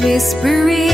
whispering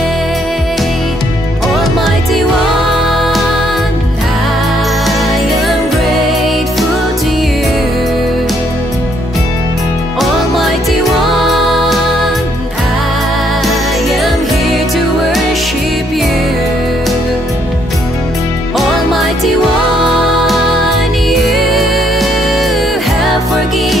forgive.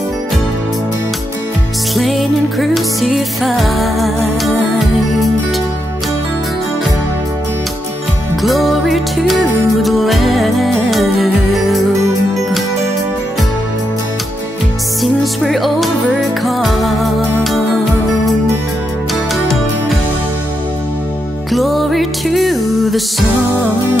Glory to the Son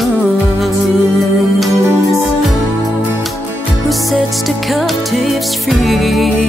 Who sets the captives free.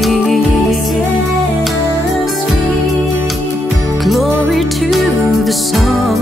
Glory to the Son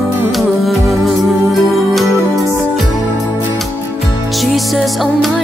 Jesus Almighty.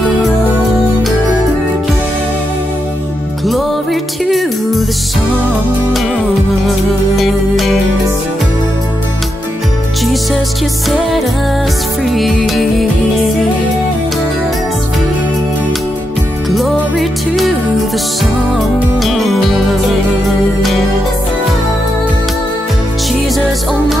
Jesus, Almighty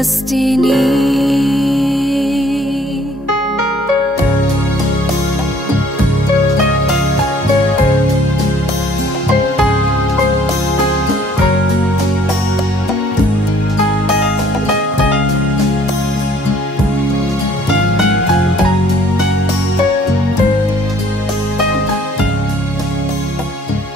destiny.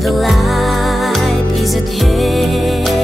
The light is at hand.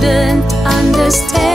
Couldn't understand.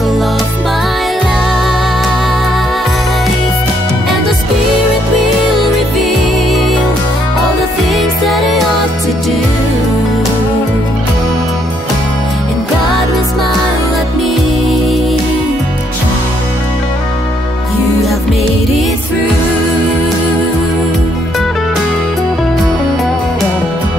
buckle off my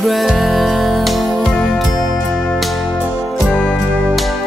ground.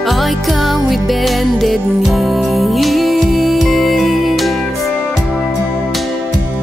I come with bended knees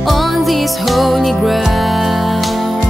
on this holy ground.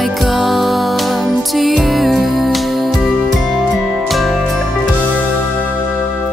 I come to you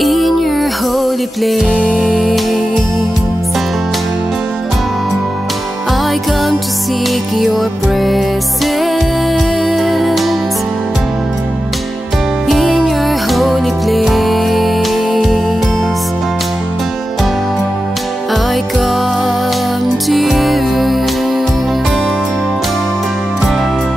in your holy place.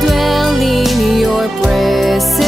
dwell in your presence,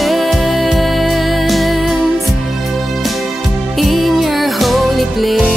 in your holy place.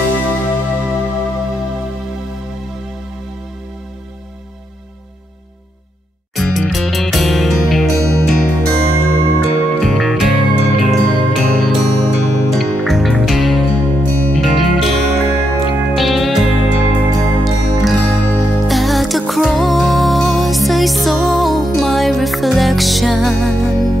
ocean.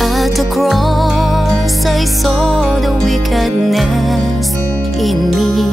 At the cross I saw the wickedness in me.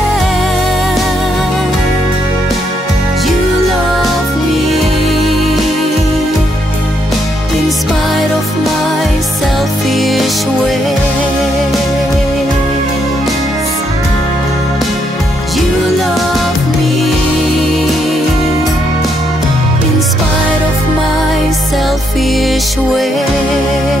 Selfish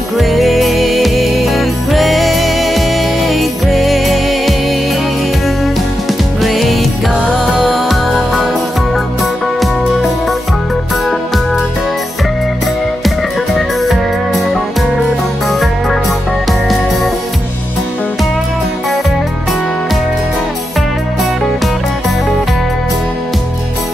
You